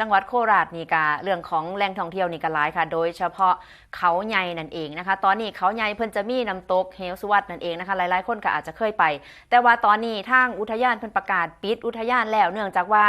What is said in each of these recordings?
จังหวัดโคราชนี่กะเรื่องของแหล่งท่องเที่ยวนี่ก็หลายค่ะ โดยเฉพาะเขาใหญ่นั่นเองนะคะ ตอนนี้เขาใหญ่เพิ่นจะมีน้ำตกเฮลสวัสดนั่นเองนะคะ หลายๆ คนก็อาจจะเคยไป แต่ว่าตอนนี้ทางอุทยานเพิ่นประกาศปิดอุทยานแล้ว เนื่องจากว่า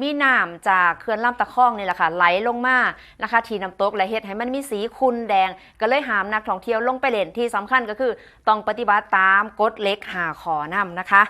มีน้ำจากเขื่อนลำตะคองนี่แหละค่ะไหลลงมานะคะที่น้ำตกและเฮ็ดให้มันมีสีขุ่นแดง ก็เลยห้ามนักท่องเที่ยวลงไปเล่นที่สำคัญก็คือต้องปฏิบัติตามกฎเล็กหาขอนำนะคะ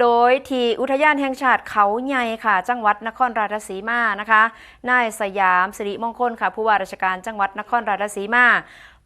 โดยที่อุทยานแห่งชาติเขาใหญ่ค่ะ จังหวัดนครราชสีมานะคะนายสยามสิริมงคลค่ะ ผู้ว่าราชการจังหวัดนครราชสีมา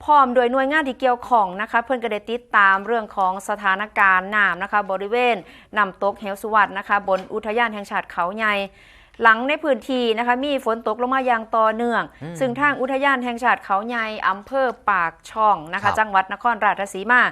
พร้อมโดยหน่วยงานที่เกี่ยวข้องนะคะ เพื่อนก็ได้ติดตามเรื่องของสถานการณ์น้ำนะคะ บริเวณน้ำตกเหวสุวัสดนะคะ บนอุทยานแห่งชาติเขาใหญ่หลังในพื้นที่นะคะมีฝนตกลงมาอย่างต่อเนื่องอืมซึ่งทางอุทยานแห่งชาติเขาใหญ่อำเภอปากช่องนะครัคะบจังหวัดนครราชสีมา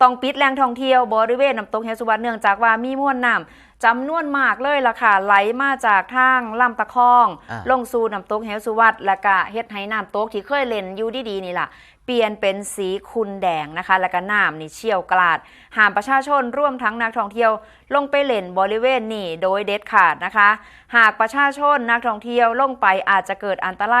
ต้องปิดแหล่งท่องเที่ยวบริเวณน้ำตกเฮสุวรรณเนื่องจากว่ามีมวลน้ำ จำนวนมากเลยล่ะค่ะ ไหลมาจากทางลำตะคอง อ่า ลงสู่น้ำตกเฮสุวัรณและก็เฮ็ดให้น้ำตกที่เคยเล่นอยู่ดีๆนี่ล่ะ เปลี่ยนเป็นสีขุ่นแดงนะคะ แล้วก็น้ำนี่เชี่ยวกลาดห้ามประชาชนร่วมทั้งนักท่องเที่ยว ลงไปเล่นบริเวณนี่โดยเด็ดขาดนะคะ หากประชาชนนักท่องเที่ยวลงไปอาจจะเกิดอันตรา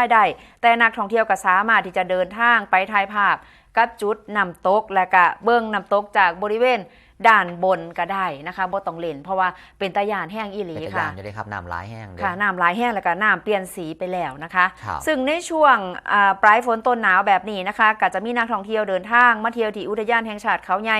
ยได้แต่นักท่องเที่ยวก็สามารถที่จะเดินทางไปถ่ายภาพ กับจุดน้ำตกและก็เบื้องน้ำตกจากบริเวณ ด้านบนก็ได้นะคะบ่ต้องเล่น เพราะว่าเป็นตะยานแห้งอีหลีเป็นตะค่ะยานอยู่เลยครับน้ำร้ายแห้งเลยค่ะน้ำหลายแห้งแล้วก็น้ำเปลี่ยนสีไปแล้วนะคะ ครับซึ่งในช่วงอ่าปลายฝนต้นหนาวแบบนี้นะคะก็จะมีนักท่องเที่ยวเดินทางมาเที่ยวที่อุทยานแห่งชาติเขาใหญ่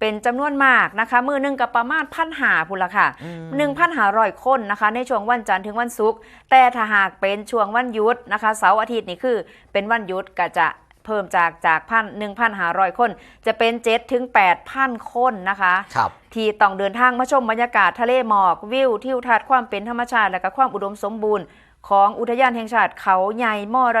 เป็นจำนวนมากนะคะ มือหนึงกับประมาณพันหาพุ่นละค่ะอืม หนึ่งพันหารอยคนนะคะ ในช่วงวันจันทร์ถึงวันศุกร์แต่ถ้าหากเป็นช่วงวันหยุดนะคะ เสาร์อาทิตย์นี่คือเป็นวันหยุดก็จะ เพิ่มจากจากพันหนึ่งพันหารอยคน จะเป็นเจ็ดถึงแปดพันคนนะคะครับที่ต้องเดินทางมาชมบรรยากาศทะเลหมอกวิวทิวทัศน์ความเป็นธรรมชาติและก็ความอุดมสมบูรณ์ของอุทยานแห่งชาติเขาใหญ่มร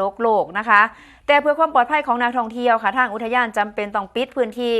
ดกโลกนะคะ แต่เพื่อความปลอดภัยของนักท่องเที่ยวค่ะ ทางอุทยานจำเป็นต้องปิดพื้นที่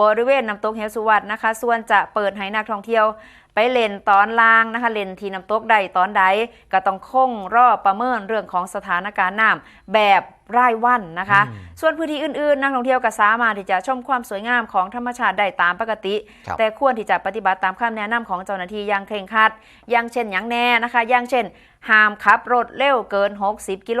บริเวณน้ำตกเหวสุวัสดนะคะ ส่วนจะเปิดให้นักท่องเที่ยว ไปเล่นตอนล่างนะคะ เล่นที่น้ำตกใดตอนใด ก็ต้องคงรอบประเมินเรื่องของสถานการณ์น้ำแบบ รายวันนะคะอืมส่วนพื้นที่อื่นๆ นักท่องเที่ยวก็สามารถที่จะชมความสวยงามของธรรมชาติได้ตามปกติครับแต่ควรที่จะปฏิบัติตามคำแนะนำของเจ้าหน้าที่อย่างเคร่งครัด อย่างเช่นอย่างแน่นะคะ อย่างเช่นห้ามขับรถเร็วเกิน 60 กิโล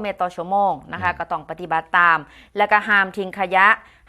เมตรต่อชั่วโมงนะคะอืมก็ต้องปฏิบัติตาม แล้วก็ห้ามทิ้งขยะ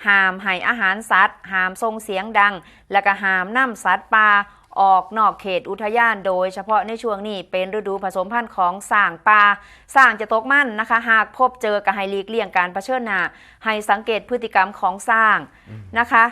ห้ามให้อาหารสัตว์ห้ามส่งเสียงดัง แล้วก็ห้ามนำสัตว์ป่า ออกนอกเขตอุทยานโดยเฉพาะในช่วงนี้เป็นฤดูผสมพันธุ์ของส่างป่าส่างจะตกมันนะคะ หากพบเจอก็ให้หลีกเลี่ยงการเผชิญหน้าให้สังเกตพฤติกรรมของสร้างนะคะ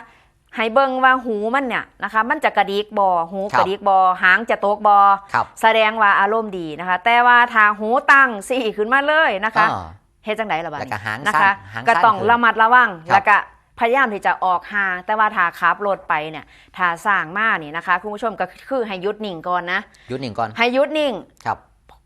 ให้เบิ่งว่าหูมันเนี่ยนะคะมันจะกระดิกบอหูครักบระดิกบอหางจะตกบอครับแสดงว่าอารมณ์ดีนะคะ แต่ว่าถ้าหูตั้งสี่ขึ้นมาเลยนะคะอ่าเฮ็ดจังไดล่ะบัดแล้วก็นี้หางนะสั้นคะหางก็สั้นต้องขึ้นระมัดระวังครับแล้วก็ พยายามที่จะออกห่างแต่ว่าถ้าขับรถไปเนี่ยถ้าสร้างมานี่นะคะ คุณผู้ชมก็คือให้หยุดนิ่งก่อนนะหยุดหนึ่งก่อนให้หยุดนิ่งครับ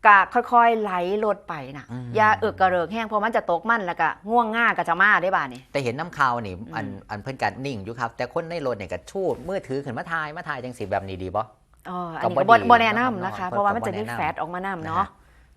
กะค่อยๆไหลรถไปนะอืมอย่าเอิกกระเริกแห้งเพราะมันจะตกมันแล้วก็ง่วงง่าก็จะมาได้บ่านี่แต่เห็นน้ำข่าวนี่อันอืมอันเพิ่นกันนิ่งอยู่ครับ แต่คนในรถเนี่ยก็ชูดมือถือขึ้นมาถ่ายมาถ่ายจังสีแบบนี้ดีบ่อ๋ออันก็นี้บ่ก็บ่ดีบ่แนะนะครับนำนะคะเนาะเพราะว่ามันจะก็บ่มีแนะนำแฟตออกมานำนะเนาะฮะ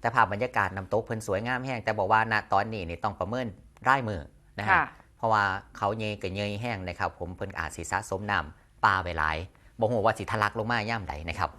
แต่ภาพบรรยากาศน้ำตกเพิ่นสวยงามแห้งแต่บอกว่าณตอนนี้นี่ต้องประเมินร่ายมือนะฮะค่ะ เพราะว่าเขาเยยกับเยยแห้งนะครับ ผมเพิ่นอาจสิสะสมน้ำปลาไปหลายบ่ฮู้ว่าสิทะลักลงมาย่ามใดนะครับ